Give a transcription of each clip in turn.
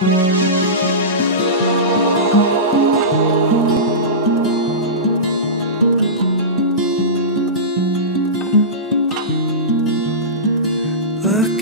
Look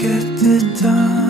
at the time.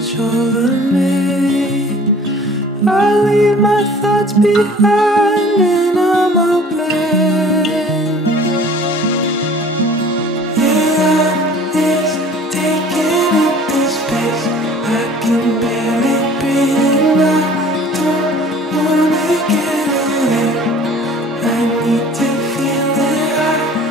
watch over me. I leave my thoughts behind.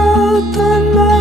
out the night.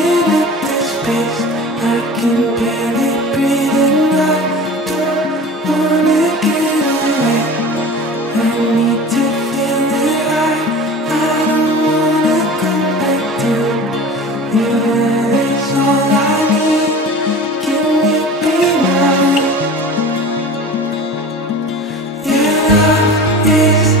is